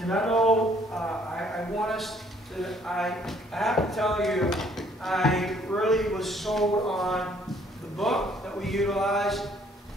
And I know uh, I, I want us to, I, I have to tell you, I really was sold on the book that we utilized.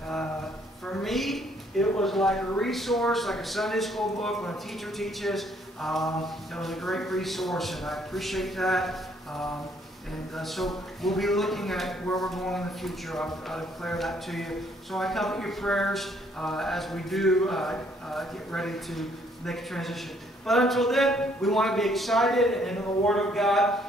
Uh, for me, it was like a resource, like a Sunday school book when a teacher teaches. Um, it was a great resource, and I appreciate that. Um, and uh, so we'll be looking at where we're going in the future. I'll, I'll declare that to you. So I covet your prayers uh, as we do uh, uh, get ready to make a transition. But until then, we want to be excited and in the Word of God.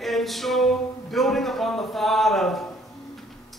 And so, building upon the thought of,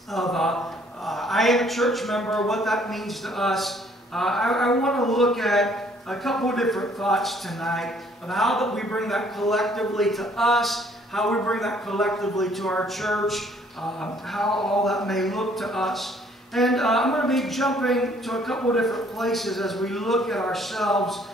of uh, uh, I am a church member, what that means to us, I, I want to look at a couple of different thoughts tonight of how that we bring that collectively to us how we bring that collectively to our church, uh, how all that may look to us. And uh, I'm going to be jumping to a couple of different places as we look at ourselves uh, uh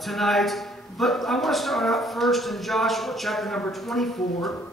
tonight. But I want to start out first in Joshua chapter number 24.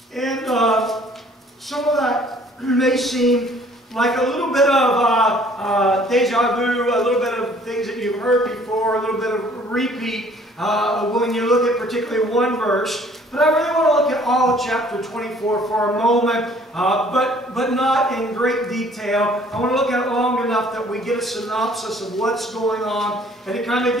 And uh, some of that may seem like a little bit of uh, deja vu, a little bit of things that you've heard before, a little bit of repeat uh, when you look at particularly one verse. But I really want to look at all of chapter 24 for a moment, uh, but, but not in great detail. I want to look at it long enough that we get a synopsis of what's going on, and it kind of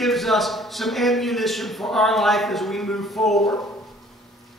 gives us some ammunition for our life as we move forward.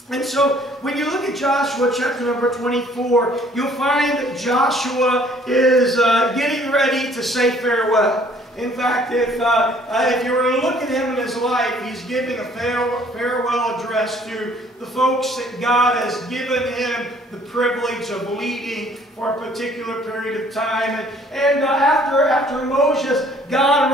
And so when you look at Joshua chapter number 24, you'll find that Joshua is uh, getting ready to say farewell. In fact, if, uh, uh, if you were to look at him in his life, he's giving a farewell address to the folks that God has given him the privilege of leading for a particular period of time. And, and uh, after, after Moses, God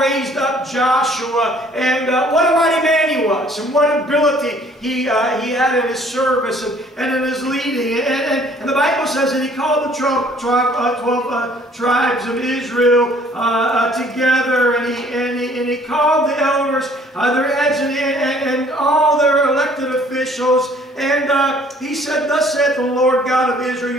raised up Joshua, and uh, what a mighty man he was, and what ability he, uh, he had in his service and, and in his leading. And, and, and the Bible says that he called the tri tri uh, 12 uh, tribes of Israel uh, together, and he, and, he, and he called the elders, their heads, and, and, and all their elected officials, and uh, he said, Thus saith the Lord God of Israel,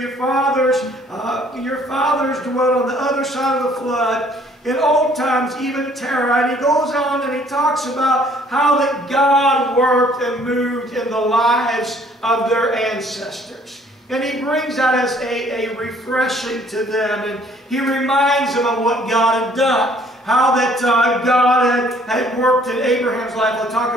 your fathers, uh, your fathers dwelt on the other side of the flood. In old times, even Terah. And he goes on and he talks about how that God worked and moved in the lives of their ancestors. And he brings that as a, a refreshing to them. And he reminds them of what God had done how that uh, God had, had worked in Abraham's life. We'll talk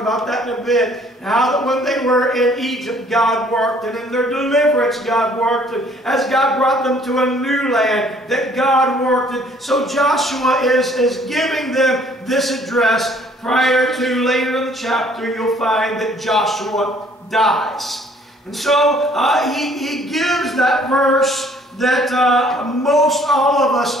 about that in a bit. How that when they were in Egypt, God worked, and in their deliverance, God worked, and as God brought them to a new land, that God worked. And so Joshua is, is giving them this address prior to later in the chapter, you'll find that Joshua dies. And so uh, he, he gives that verse that uh, most all of us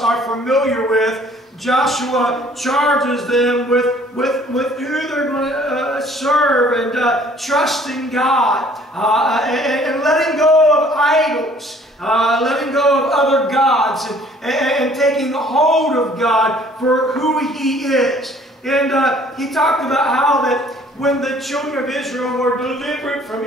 are familiar with Joshua charges them with, with, with who they're going to uh, serve and uh, trusting God uh, and, and, letting go of idols, uh, letting go of other gods and, and, and, taking hold of God for who He is. And uh, he talked about how that when the children of Israel were delivered from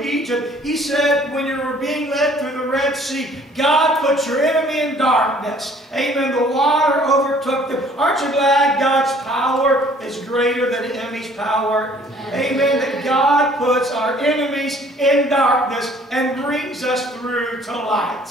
Egypt, he said, when you were being led through the Red Sea, God put your enemy in darkness. Amen. The water overtook them. Aren't you glad God's power is greater than the enemy's power? Amen. Amen. That God puts our enemies in darkness and brings us through to light.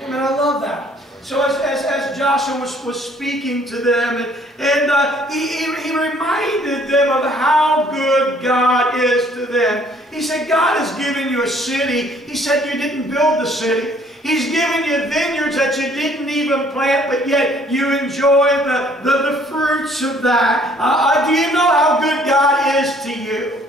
Amen. I love that. So as, as, as Joshua was, was speaking to them, and, and uh, he, he, he reminded them of how good God is to them. He said, God has given you a city. He said you didn't build the city. He's given you vineyards that you didn't even plant, but yet you enjoy the, the, the fruits of that. Uh, uh, do you know how good God is to you?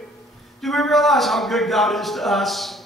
Do we realize how good God is to us?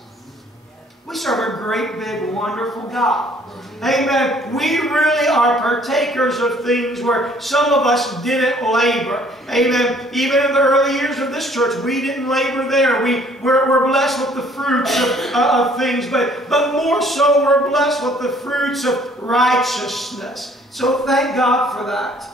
We serve a great, big, wonderful God. Amen. We really are partakers of things where some of us didn't labor. Amen. Even in the early years of this church, we didn't labor there. We, we're, we're blessed with the fruits of, uh, of things, but, but more so, we're blessed with the fruits of righteousness. So thank God for that.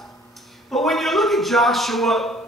But when you look at Joshua,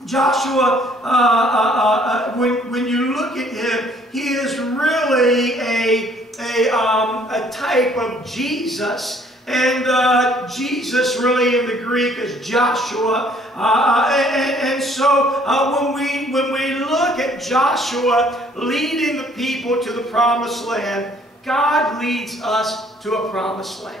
Joshua, uh, uh, uh, uh, when, when you look at him, he is really a, a, um, a type of Jesus. And uh, Jesus, really in the Greek, is Joshua. Uh, and, and, so uh, when, we, when we look at Joshua leading the people to the promised land, God leads us to a promised land.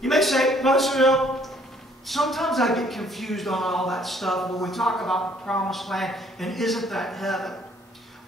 You may say, Pastor Bill, sometimes I get confused on all that stuff when we talk about the promised land and isn't that heaven?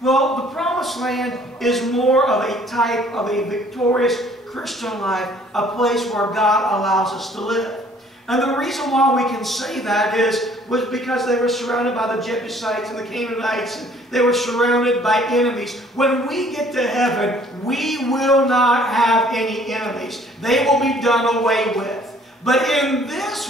Well, the promised land is more of a type of a victorious Christian life, a place where God allows us to live. And the reason why we can say that is was because they were surrounded by the Jebusites and the Canaanites, and they were surrounded by enemies. When we get to heaven, we will not have any enemies. They will be done away with. But in this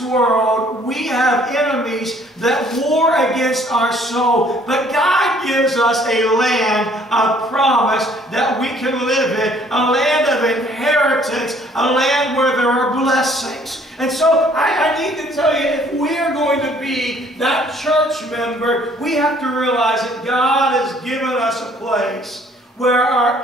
world, we have enemies that war against our soul. But God gives us a land of promise that we can live in, a land of inheritance, a land where there are blessings. And so I, I need to tell you, if we are going to be that church member, we have to realize that God has given us a place where our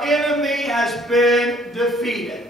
enemy has been defeated.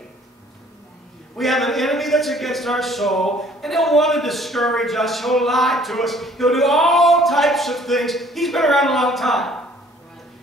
We have an enemy that's against our soul, and he'll want to discourage us. He'll lie to us. He'll do all types of things. He's been around a long time.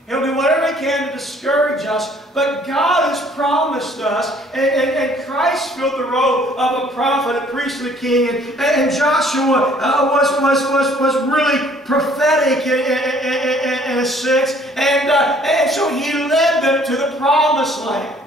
He'll do whatever he can to discourage us. But God has promised us, and, and, and Christ filled the role of a prophet, a priest, and a king. And, and Joshua uh, was, was, was, was really prophetic in, in, in, in a sense. And, uh, and so he led them to the promised land.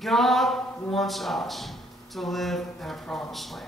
God wants us to live in a promised land.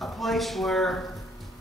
A place where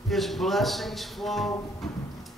His blessings flow.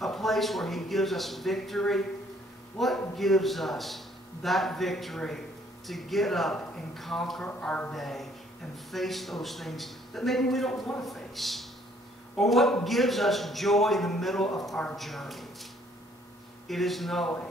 A place where He gives us victory. What gives us that victory to get up and conquer our day and face those things that maybe we don't want to face? Or what gives us joy in the middle of our journey? It is knowing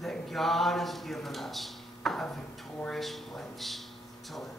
that God has given us a victorious place to live.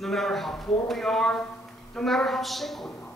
No matter how poor we are, no matter how sick we are,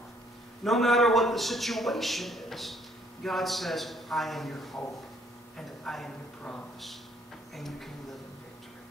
no matter what the situation is, God says, I am your hope and I am your promise, and you can live in victory.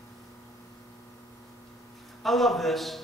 I love this.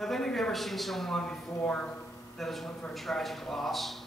Have any of you ever seen someone before that has went through a tragic loss?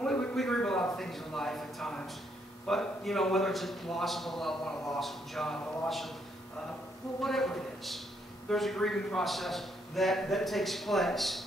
We, we, we grieve a lot of things in life at times. But, you know, whether it's a loss of a loved one, a loss of a job, a loss of, uh, well, whatever it is, there's a grieving process that, that takes place.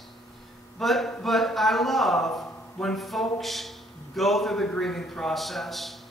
But, but I love when folks go through the grieving process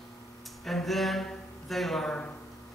and then they learn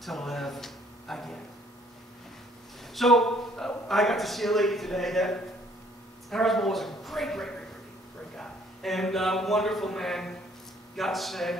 to live again. So uh, I got to see a lady today that her husband was a great, great, great, great, great guy. And uh, wonderful man, got sick,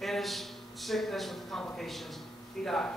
in his sickness with complications, he died.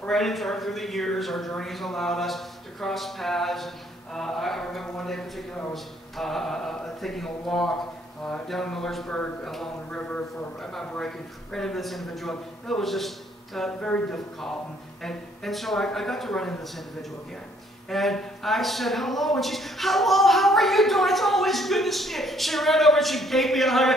Her through the years. Our journey has allowed us to cross paths. Uh, I, remember one day in particular, I was uh, uh, uh taking a walk uh, down Millersburg along the river for my break and ran into this individual. It was just uh, very difficult. And, and, and so I, I got to run into this individual again. And I said, hello, and she's, hello, how are you doing? It's always good to see you. She ran over and she gave me a hug.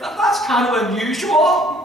That's kind of unusual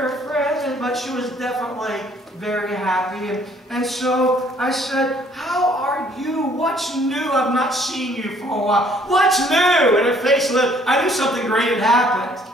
were friends, but she was definitely very happy. And, and so I said, how are you? What's new? I've not seen you for a while. What's new? And her face lit. I knew something great had happened.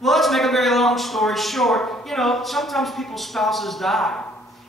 Well, let's make a very long story short. You know, sometimes people's spouses die.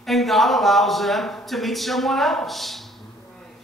And God allows them to meet someone else.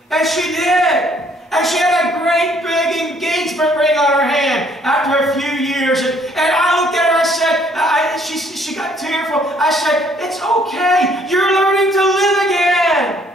And she did. And she had a great big engagement ring on her hand after a few years. And, and I looked at her, I said, I, she, she got tearful. I said, it's okay. You're learning to live again.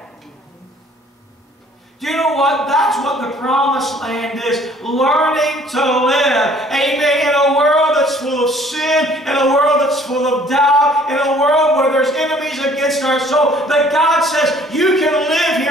Do you know what? That's what the promised land is. Learning to live. Amen. In a world that's full of sin, in a world that's full of doubt, in a world where there's enemies against our soul, that God says you can live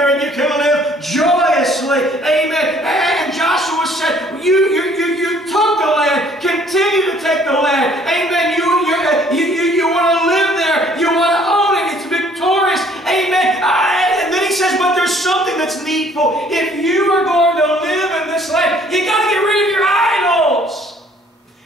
Amen. And Joshua said, you, you, you, you took the land. Continue to take the land. Amen. You, you, you, you, you want to live there. You want to own it. It's victorious. Amen. And then he says, but there's something that's needful. If you are going to live in this land, you got to get rid of your idols.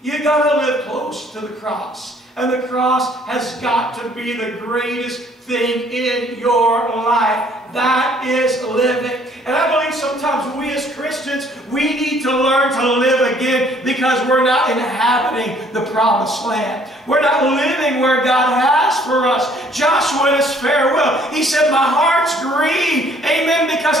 You got to live close to the cross. And the cross has got to be the greatest thing in your life. That is living. And I believe sometimes we as Christians, we need to learn to live again because we're not inhabiting the promised land. We're not living where God has for us. Joshua in farewell, he said, my heart's grieved. Amen. Because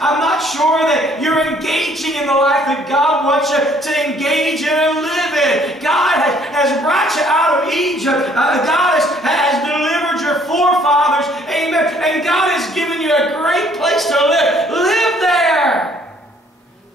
I'm not sure that you're engaging in the life that God wants you to engage in and live in. God has, brought you out of Egypt. Uh, God has, has delivered forefathers. Amen. And God has given you a great place to live. Live there.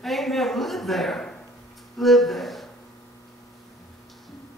Amen. Live there. Live there.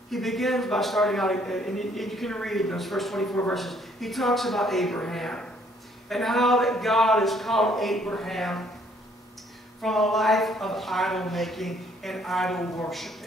He begins by starting out, and you can read those first 24 verses. He talks about Abraham and how that God has called Abraham from a life of idol making and idol worshiping.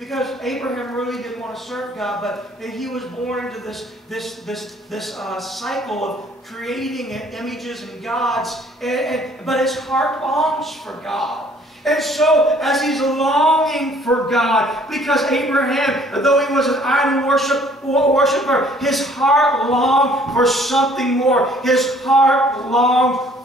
Because Abraham really didn't want to serve God, but he was born into this, this, this, this uh, cycle of creating images and gods, and, and, but his heart longs for God. And so, as he's longing for God, because Abraham, though he was an idol worship, worshiper, his heart longed for something more. His heart longed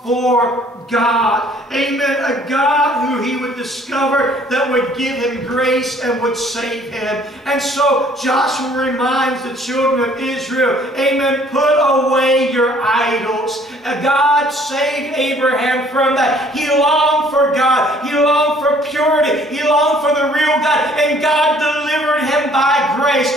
for God. Amen. A God who he would discover that would give him grace and would save him. And so Joshua reminds the children of Israel, Amen, put away your idols. God saved Abraham from that. He longed for God. He longed for purity. He longed for the real God. And God delivered him by grace.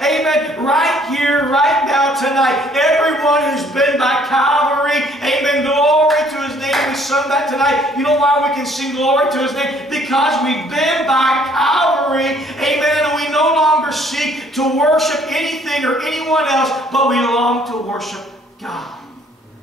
Amen. Right here, right now, tonight. Everyone who's been by Calvary, amen, glory to his name. We sung that tonight. You know why we can sing glory to his name? Because we've been by Calvary. Amen. And we no longer seek to worship anything or anyone else, but we long to worship God.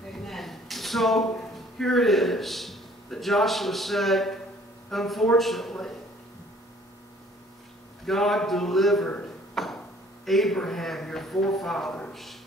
Amen. So here it is that Joshua said, unfortunately, God delivered Abraham, your forefathers,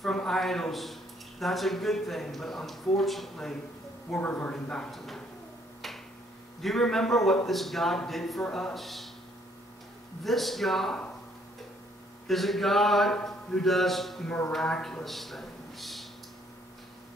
from idols that's a good thing, but unfortunately, we're reverting back to that. Do you remember what this God did for us? This God is a God who does miraculous things.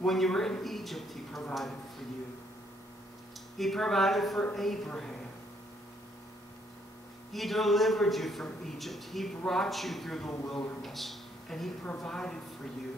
When you were in Egypt, He provided for you. He provided for Abraham. He delivered you from Egypt. He brought you through the wilderness. And He provided for you.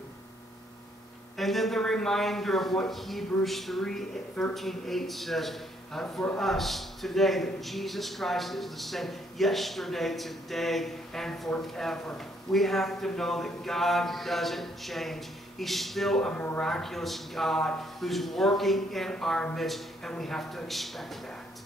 And then the reminder of what Hebrews 3, 13, 8 says uh, for us today, that Jesus Christ is the same yesterday, today, and forever. We have to know that God doesn't change. He's still a miraculous God who's working in our midst, and we have to expect that.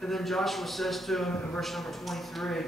And then Joshua says to him in verse number 23,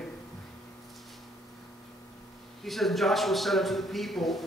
he says, Joshua said unto the people,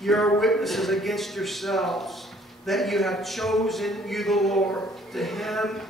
you are witnesses against yourselves that you have chosen you the Lord to him,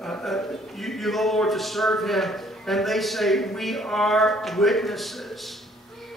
uh, uh, you, you the Lord to serve him. And they say, we are witnesses.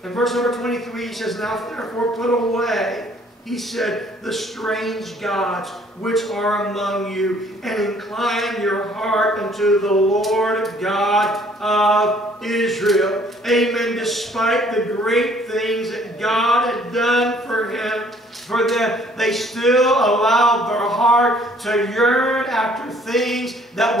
In verse number 23, he says, Now therefore put away he said, the strange gods which are among you, and incline your heart unto the Lord God of Israel. Amen. Despite the great things that God had done for him, for them, they still allowed their heart to yearn after things that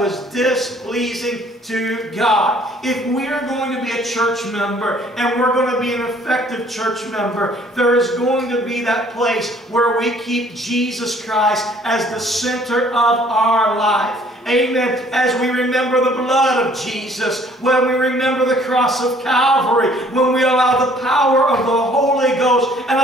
was displeasing to God. If we are going to be a church member and we're going to be an effective church member, there is going to be that place where we keep Jesus Christ as the center of our life. Amen. As we remember the blood of Jesus, when we remember the cross of Calvary, when we allow the power of the Holy Ghost and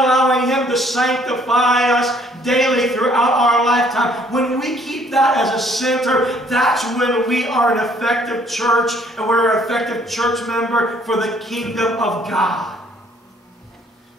to sanctify us daily throughout our lifetime, when we keep that as a center, that's when we are an effective church and we're an effective church member for the kingdom of God.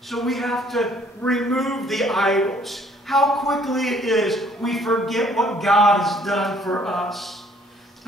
So we have to remove the idols how quickly it is we forget what God has done for us.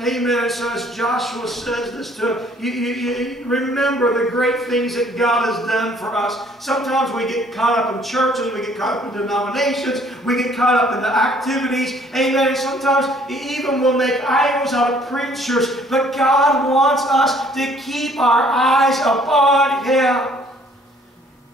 Amen. So as Joshua says this to you, you, you, remember the great things that God has done for us. Sometimes we get caught up in churches, we get caught up in denominations, we get caught up in the activities. Amen. Sometimes even we'll make idols out of preachers. But God wants us to keep our eyes upon Him.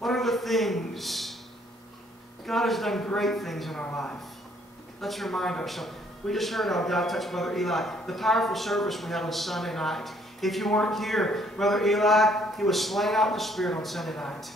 What are the things? God has done great things in our life. Let's remind ourselves. We just heard how God touched Brother Eli. The powerful service we had on Sunday night. If you weren't here, Brother Eli, he was slain out in the Spirit on Sunday night.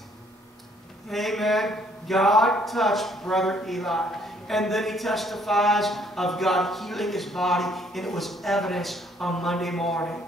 Amen. God touched Brother Eli. And then he testifies of God healing his body, and it was evidence on Monday morning.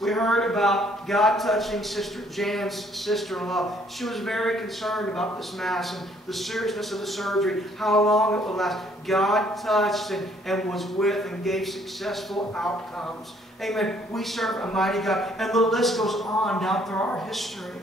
We heard about God touching Sister Jan's sister-in-law. She was very concerned about this mass and the seriousness of the surgery, how long it would last. God touched and, and was with and gave successful outcomes. Amen. We serve a mighty God. And the list goes on down through our history.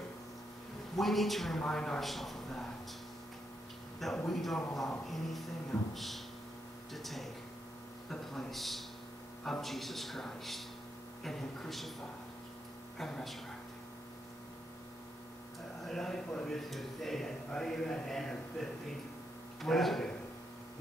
We need to remind ourselves of that. That we don't allow anything else to take the place of Jesus Christ and Him crucified and resurrected. I like what this is saying, I even at the end of fifteen. What is it?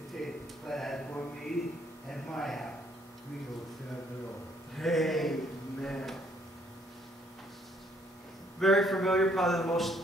It says, but as for me and my house, we will serve the Lord. Amen. Very familiar, probably the most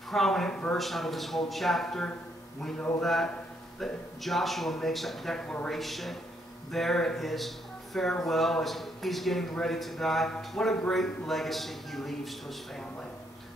prominent verse out of this whole chapter. We know that. That Joshua makes that declaration there at his farewell as he's getting ready to die. What a great legacy he leaves to his family.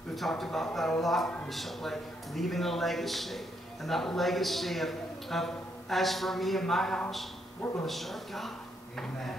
We've talked about that a lot recently, leaving a legacy. And that legacy of, of as for me and my house, we're going to serve God. Amen.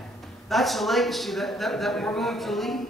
That's a legacy that, that, that we're going to leave.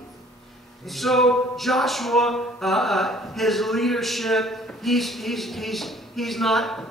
And so Joshua, uh, uh, his leadership, he's, he's, he's, he's not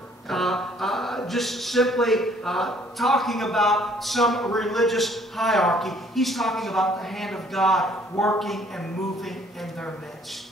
just simply uh, talking about some religious hierarchy. He's talking about the hand of God working and moving in their midst.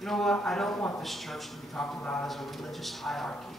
You know what? I don't want this church to be talked about as a religious hierarchy,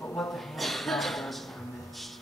but what the hand of God does in our midst.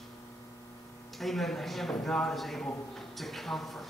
Amen. The hand of God is able to comfort.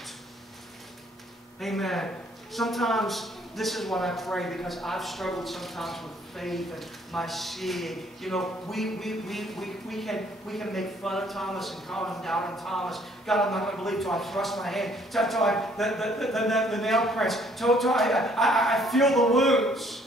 Amen. Sometimes this is what I pray because I've struggled sometimes with faith and my seeing. You know, we, we, we, we, we, can, we can make fun of Thomas and call him doubting Thomas. God, I'm not going to believe till I thrust my hand, till, I, the, the, the, the, nail prints, till, till I, I, I feel the wounds.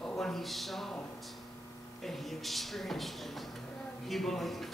But when he saw it and he experienced it, he believed.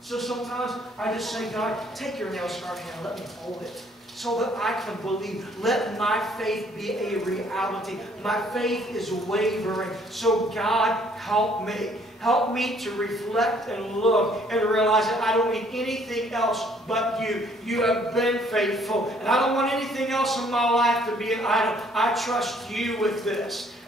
So sometimes I just say, God, take your nail scarred hand, let me hold it so that I can believe. Let my faith be a reality. My faith is wavering. So God, help me. Help me to reflect and look and realize that I don't need anything else but you. You have been faithful. And I don't want anything else in my life to be an idol. I trust you with this.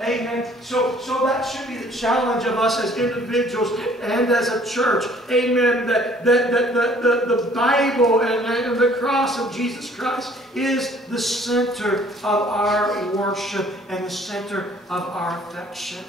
Amen. So, so that should be the challenge of us as individuals and as a church. Amen. That, that, that the, the, the Bible and, and the cross of Jesus Christ is the center of our worship and the center of our affection.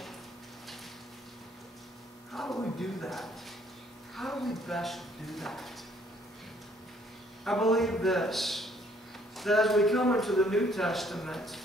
How do we do that? How do we best do that? I believe this, that as we come into the New Testament,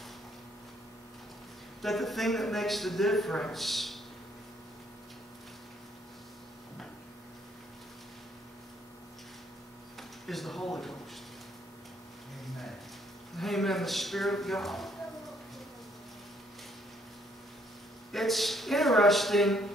that the thing that makes the difference is the Holy Ghost. Amen. Amen. The Spirit of God. It's interesting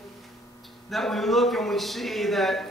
that we look and we see that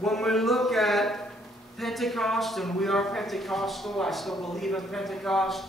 when we look at Pentecost, and we are Pentecostal, I still believe in Pentecost.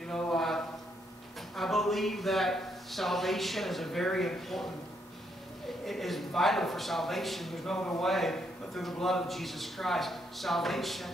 You know, uh, I believe that salvation is a very important, it is vital for salvation. There's no other way but through the blood of Jesus Christ, salvation.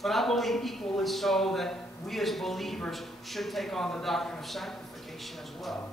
But I believe equally so that we as believers should take on the doctrine of sanctification as well.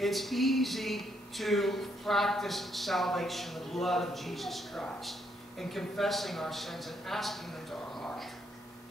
It's easy to practice salvation, the blood of Jesus Christ, and confessing our sins and asking them to our heart.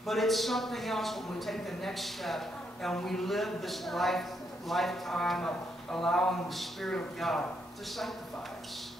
But it's something else when we take the next step and we live this life, lifetime of allowing the Spirit of God to sanctify us.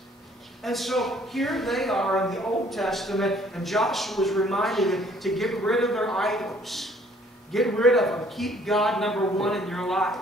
And so here they are in the Old Testament, and Joshua reminding them to get rid of their idols. Get rid of them. Keep God number one in your life.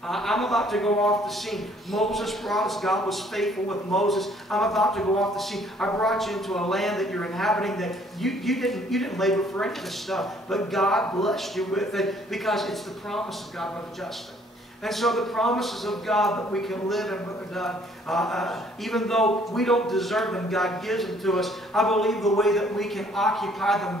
I'm about to go off the scene. Moses brought us. God was faithful with Moses. I'm about to go off the scene. I brought you into a land that you're inhabiting that you, you, didn't, you didn't labor for any of this stuff, but God blessed you with it because it's the promise of God, Brother Justin. And so the promises of God that we can live in, uh, uh, uh, even though we don't deserve them, God gives them to us. I believe the way that we can occupy them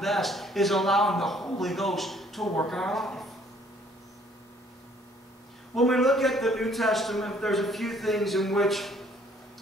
best is allowing the Holy Ghost to work our life. When we look at the New Testament, there's a few things in which,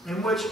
in which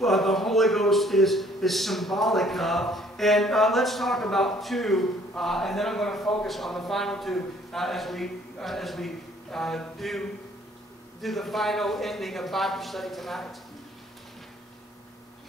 uh, the Holy Ghost is, is symbolic of. And uh, let's talk about two, uh, and then I'm going to focus on the final two uh, as we, uh, as we do, do the final ending of Bible study tonight.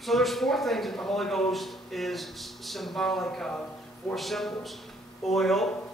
So there's four things that the Holy Ghost is symbolic of, four symbols. Oil,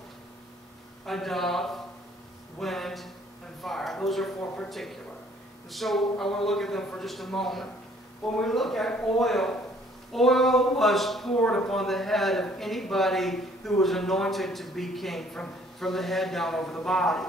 a dove, wind, fire. Those are four particular. And so I want to look at them for just a moment. When we look at oil, oil was poured upon the head of anybody who was anointed to be king, from, from the head down over the body.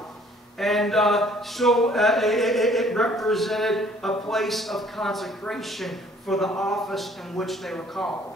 And uh, so uh, it, it represented a place of consecration for the office in which they were called.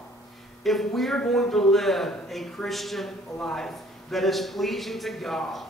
If we're going to live a Christian life that is pleasing to God,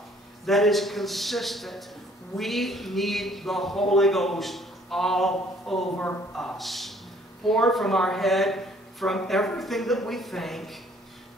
that is consistent, we need the Holy Ghost all over us. Poured from our head, from everything that we think,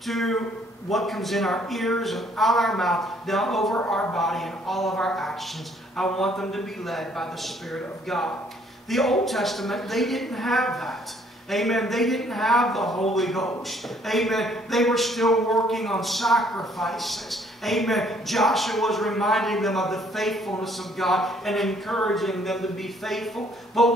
to what comes in our ears and out our mouth, down over our body and all of our actions. I want them to be led by the Spirit of God. The Old Testament, they didn't have that. Amen. They didn't have the Holy Ghost. Amen. They were still working on sacrifices. Amen. Joshua was reminding them of the faithfulness of God and encouraging them to be faithful. But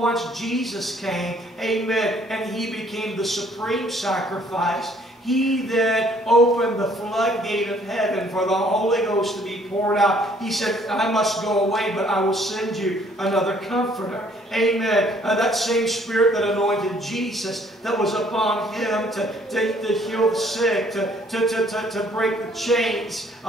once Jesus came, amen, and he became the supreme sacrifice, he then opened the floodgate of heaven for the Holy Ghost to be poured out. He said, I must go away, but I will send you another comforter. Amen. Uh, that same spirit that anointed Jesus, that was upon him to, to, to heal the sick, to, to, to, to, to break the chains, uh,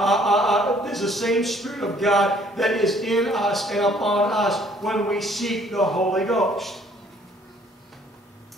uh, uh, is the same spirit of God that is in us and upon us when we seek the Holy Ghost.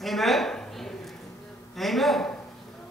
Amen. Amen.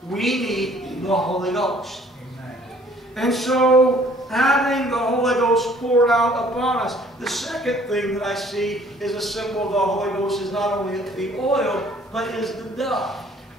We need the Holy Ghost. Amen. And so, having the Holy Ghost poured out upon us, the second thing that I see is a symbol of the Holy Ghost is not only the oil, but is the dove.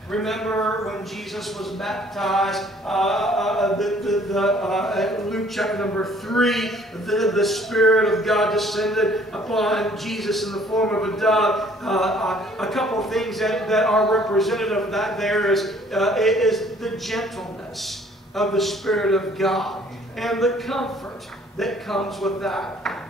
Remember when Jesus was baptized, uh, uh, the, the, the, uh, Luke chapter number 3, the, the Spirit of God descended upon Jesus in the form of a dove. Uh, uh, a couple of things that, that are representative of that there is, uh, is the gentleness of the Spirit of God and the comfort that comes with that.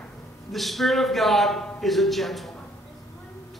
The Spirit of God is a gentleman.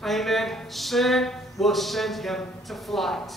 Amen. Sin will send him to flight.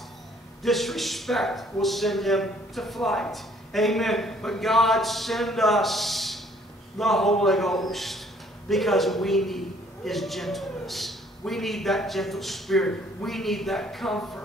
Disrespect will send him to flight. Amen. But God send us the Holy Ghost because we need his gentleness. We need that gentle spirit. We need that comfort.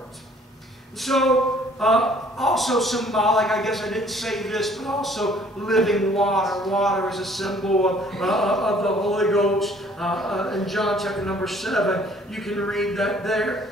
So, uh, also symbolic, I guess I didn't say this, but also living water. Water is a symbol of, uh, of the Holy Ghost. Uh, uh, in John chapter number 7, you can read that there.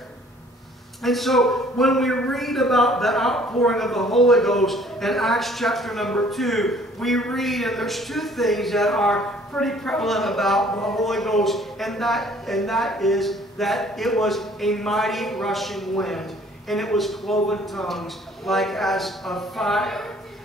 And so, when we read about the outpouring of the Holy Ghost in Acts chapter number 2, we read, and there's two things that are pretty prevalent about the Holy Ghost, and that, and that is that it was a mighty rushing wind and it was cloven tongues like as of fire.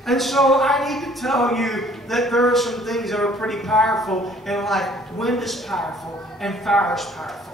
And so I need to tell you that there are some things that are pretty powerful in life. Wind is powerful and fire is powerful.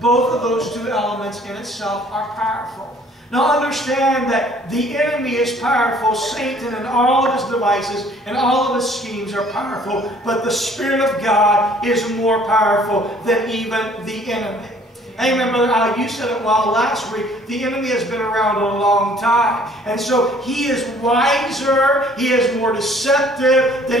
Both of those two elements in itself are powerful. Now understand that the enemy is powerful. Satan and all of his devices and all of his schemes are powerful. But the Spirit of God is more powerful than even the enemy. Amen, Brother. You said it well last week. The enemy has been around a long time. And so he is wiser, he is more deceptive than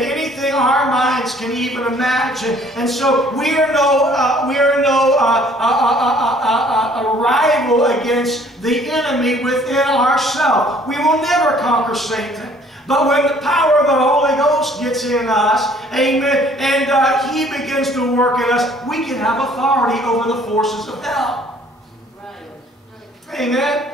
anything our minds can even imagine. And so we are no, uh, we are no uh, uh, uh, rival against the enemy within ourselves. We will never conquer Satan. But when the power of the Holy Ghost gets in us, amen, and uh, He begins to work in us, we can have authority over the forces of hell. Right. Amen.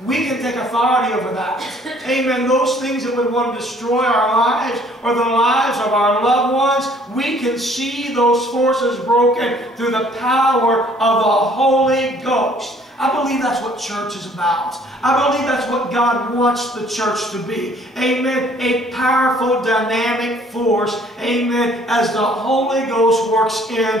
We can take authority over that. Amen. Those things that would want to destroy our lives or the lives of our loved ones, we can see those forces broken through the power of the Holy Ghost. I believe that's what church is about. I believe that's what God wants the church to be. Amen. A powerful, dynamic force. Amen. As the Holy Ghost works in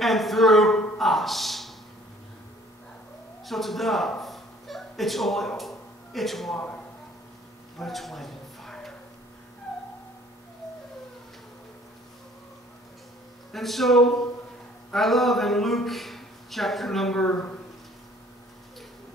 and through us. So it's a dove. It's oil. It's water. But it's wind and fire. And so I love in Luke chapter number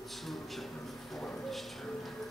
Luke chapter number four. Just turn there.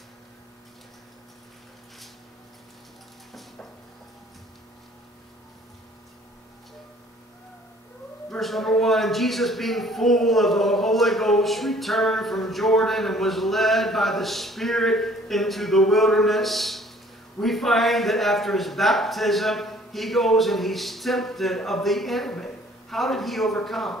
Verse number one, Jesus being full of the Holy Ghost returned from Jordan and was led by the Spirit into the wilderness. We find that after his baptism, he goes and he's tempted of the enemy. How did he overcome?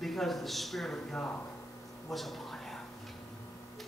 Because the Spirit of God was upon him.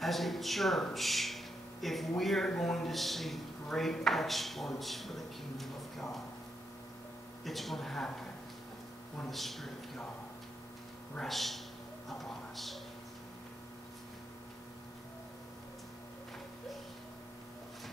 As a church, if we are going to see great exploits for the kingdom of God, it's going to happen when the Spirit of God rests upon us.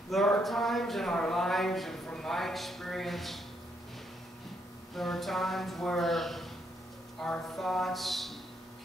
There are times in our lives, and from my experience, there are times where our thoughts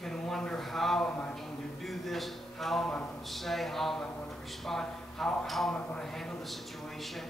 can wonder, how am I going to do this? How am I going to say? How am I going to respond? How, how am I going to handle the situation?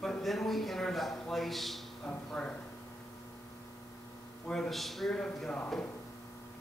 But then we enter that place of prayer where the Spirit of God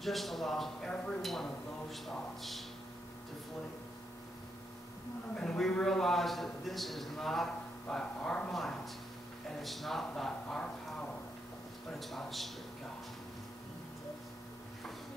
just allows every one of those thoughts to flee. And we realize that this is not by our might and it's not by our power, but it's by the Spirit of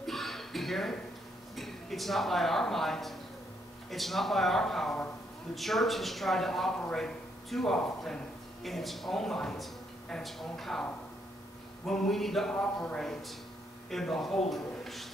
God. You hear it? It's not by our might. It's not by our power. The church has tried to operate too often in its own might and its own power when we need to operate in the Holy Ghost.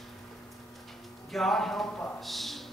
God help us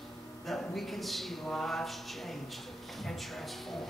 that we can see lives changed and transformed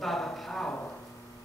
by the power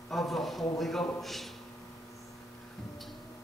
of the Holy Ghost.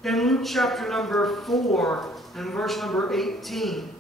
In Luke chapter number 4 and verse number 18,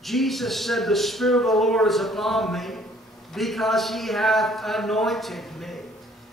Jesus said, The Spirit of the Lord is upon me because he hath anointed me.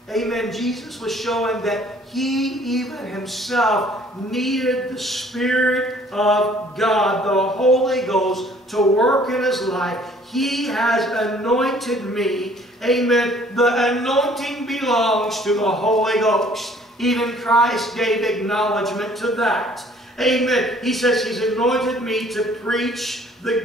Amen. Jesus was showing that he even himself needed the Spirit of God, the Holy Ghost, to work in his life. He has anointed me. Amen. The anointing belongs to the Holy Ghost. Even Christ gave acknowledgement to that. Amen. He says he's anointed me to preach the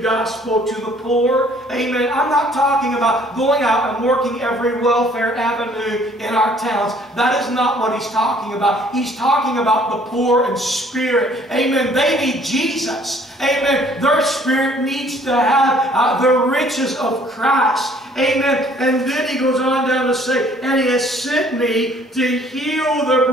gospel to the poor. Amen. I'm not talking about going out and working every welfare avenue in our towns. That is not what he's talking about. He's talking about the poor in spirit. Amen. They need Jesus. Amen. Their spirit needs to have uh, the riches of Christ. Amen. And then he goes on down to say, and he has sent me to heal the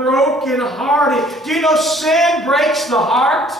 brokenhearted. Do you know sin breaks the heart?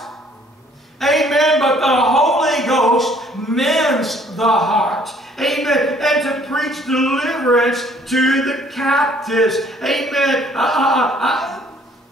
Amen. But the Holy Ghost mends the heart. Amen. And to preach deliverance to the captives. Amen. Uh, uh, uh,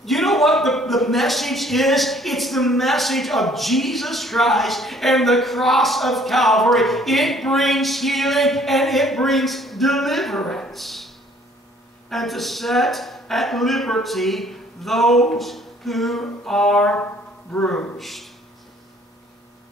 you know what the, the message is? It's the message of Jesus Christ and the cross of Calvary. It brings healing and it brings deliverance. And to set at liberty those who are bruised.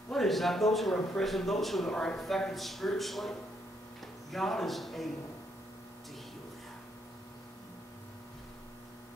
What is that? Those who are in prison, those who are affected spiritually, God is able to heal them.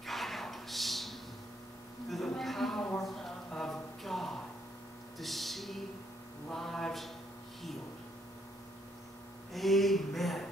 God help us through the power of God to see lives healed. Amen.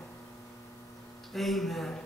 Amen.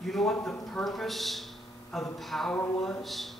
You know what the purpose of the power was?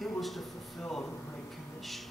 It was to fulfill the Great Commission.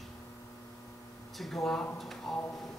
To go out into all the world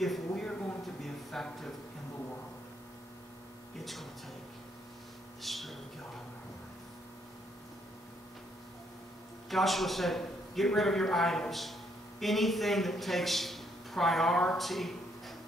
if we are going to be effective in the world, it's going to take the Spirit of God in our life. Joshua said, get rid of your idols. Anything that takes priority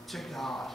to God.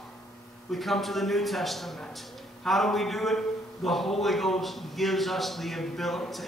We come to the New Testament. How do we do it? The Holy Ghost gives us the ability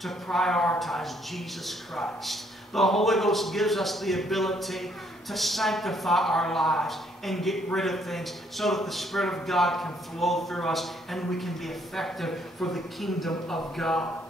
to prioritize Jesus Christ. The Holy Ghost gives us the ability to sanctify our lives and get rid of things so that the Spirit of God can flow through us and we can be effective for the kingdom of God.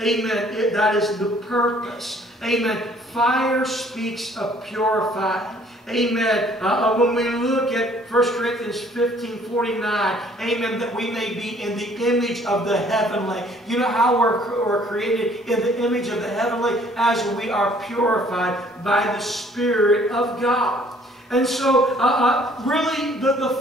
Amen. It- that is the purpose. Amen. Fire speaks of purifying. Amen. Uh, uh, when we look at 1 Corinthians 15 49, amen, that we may be in the image of the heavenly. You know how we're, we're created in the image of the heavenly? As we are purified by the Spirit of God. And so, uh, uh, really, the, the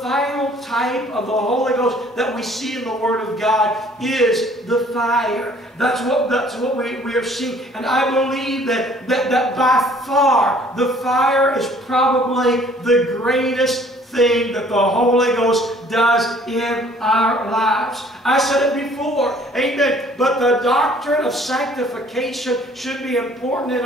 final type of the Holy Ghost that we see in the Word of God is the fire. That's what, that's what we, we are seeing. And I believe that, that, that by far, the fire is probably the greatest thing that the Holy Ghost does in our lives. I said it before, amen. But the doctrine of sanctification should be important in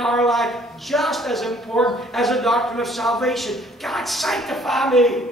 our life, just as important as the doctrine of salvation. God, sanctify me,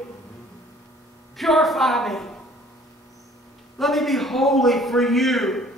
purify me. Let me be holy for you.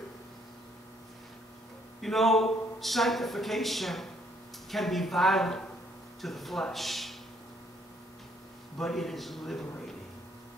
You know, sanctification can be violent to the flesh but it is liberating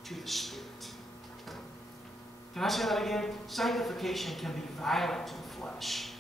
to the spirit. Can I say that again? Sanctification can be violent to the flesh.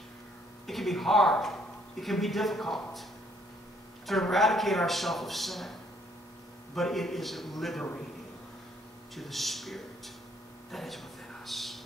It can be hard. It can be difficult to eradicate ourselves of sin. But it is liberating to the spirit that is within us.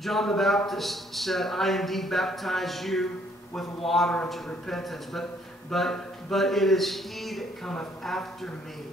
John the Baptist said, I indeed baptize you with water unto repentance, but but but it is he that cometh after me,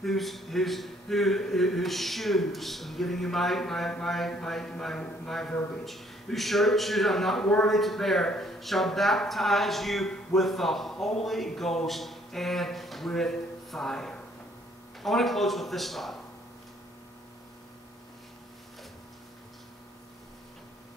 whose whose who, whose shoes, I'm giving you my my my my my, my verbiage, whose shoes I'm not worthy to bear, shall baptize you with the Holy Ghost and with fire. I want to close with this thought.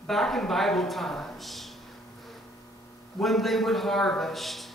Back in Bible times, when they would harvest.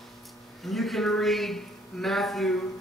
And you can read Matthew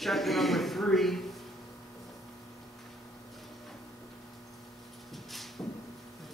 chapter number 3. Let me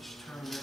just turn there.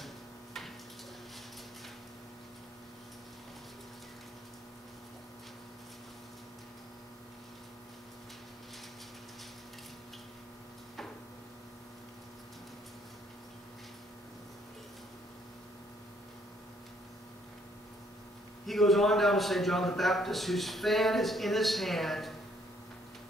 He goes on down to St. John the Baptist, whose fan is in his hand,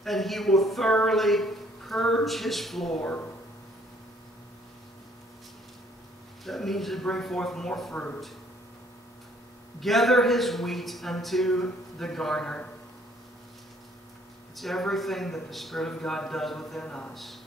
and he will thoroughly purge his floor. That means to bring forth more fruit. Gather his wheat unto the garner. It's everything that the Spirit of God does within us.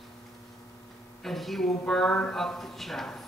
And he will burn up the chaff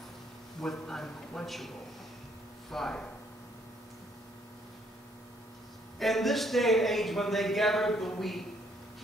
with unquenchable fire. In this day and age, when they gathered the wheat,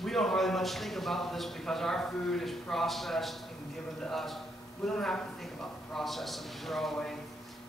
we don't really much think about this because our food is processed and given to us. We don't have to think about the process of growing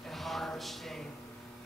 and harvesting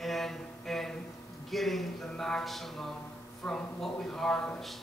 and, and getting the maximum from what we harvest.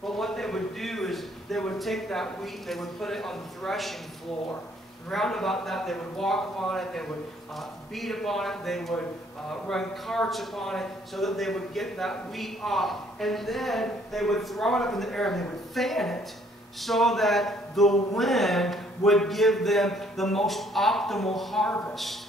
But what they would do is they would take that wheat, they would put it on the threshing floor, Round about that, they would walk upon it, they would uh, beat upon it, they would uh, run carts upon it so that they would get that wheat off. And then they would throw it up in the air and they would fan it so that the wind would give them the most optimal harvest.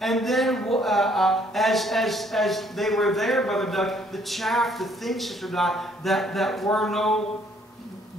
And then, uh, uh, as, as, as they were there, Brother Doug, the chaff, the things, Sister Dot, that, that were no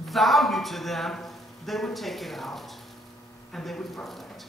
value to them, they would take it out and they would burn that.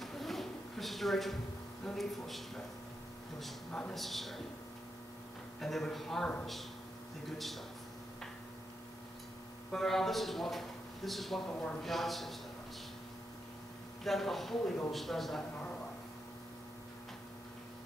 Sister Rachel, no need for Sister Beth. It was not necessary. And they would harvest the good stuff. Brother uh, Al, this is what this is what the Word of God says to us. That the Holy Ghost does that in our life.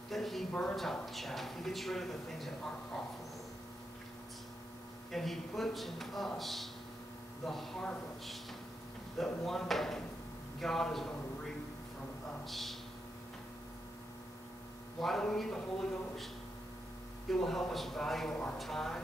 that He burns out the chaff. He gets rid of the things that aren't profitable. And He puts in us the harvest that one day God is going to reap from us. Why do we need the Holy Ghost? It will help us value our time.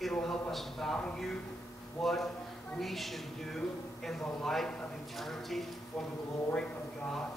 It will help us value what we should do in the light of eternity for the glory of God.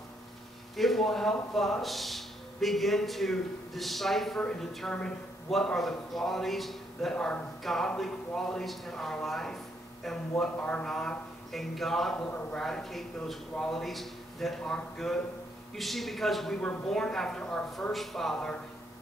It will help us begin to decipher and determine what are the qualities that are godly qualities in our life and what are not. And God will eradicate those qualities that aren't good. You see, because we were born after our first father,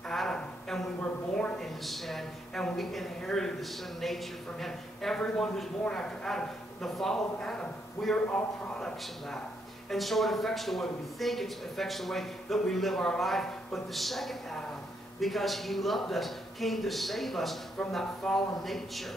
Adam, and we were born into sin, and we inherited the sin nature from him. Everyone who's born after Adam, the fall of Adam, we are all products of that. And so it affects the way we think, it affects the way that we live our life. But the second Adam, because he loved us, came to save us from that fallen nature.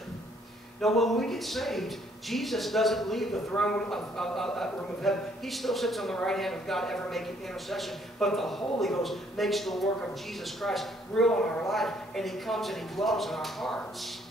Now, when we get saved, Jesus doesn't leave the throne of, of, of, room of heaven. He still sits on the right hand of God, ever making intercession. But the Holy Ghost makes the work of Jesus Christ real in our life, and He comes and He dwells in our hearts.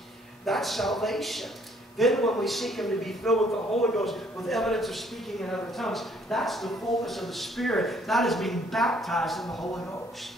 That's salvation. Then when we seek Him to be filled with the Holy Ghost with evidence of speaking in other tongues, that's the fullness of the Spirit. That is being baptized in the Holy Ghost.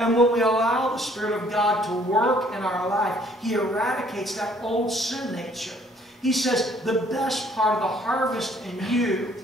And when we allow the Spirit of God to work in our life, He eradicates that old sin nature. He says the best part of the harvest in you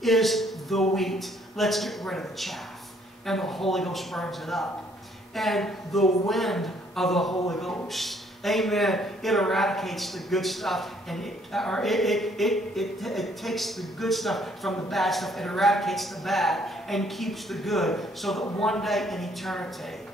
is the wheat. Let's get rid of the chaff. And the Holy Ghost burns it up. And the wind of the Holy Ghost Amen. It eradicates the good stuff and it, or it, it, it, it, it takes the good stuff from the bad stuff. It eradicates the bad and keeps the good so that one day in eternity,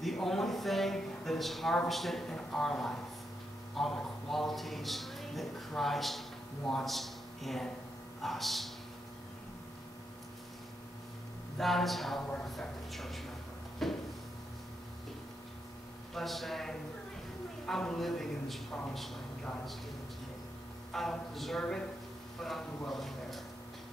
the only thing that is harvested in our life are the qualities that Christ wants in us. That is how we're an effective church member. By saying, I'm living in this promised land God has given to me. I don't deserve it, but I'm dwelling there.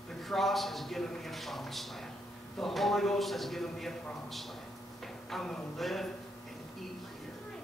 The cross has given me a promised land. The Holy Ghost has given me a promised land. I'm going to live and eat here.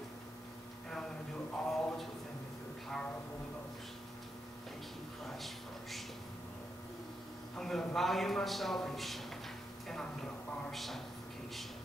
And I'm going to do all that's within me through the power of the Holy Ghost. And keep Christ first. I'm going to value my salvation. And I'm going to honor sanctification.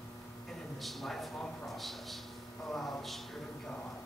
And in this lifelong process, allow the Spirit of God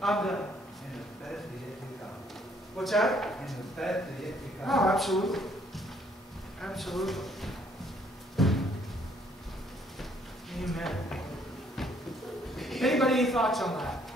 I'm done. And the best is yet to come. What's that? And the best is yet to Oh, absolutely. Absolutely. Amen. Anybody any thoughts on that?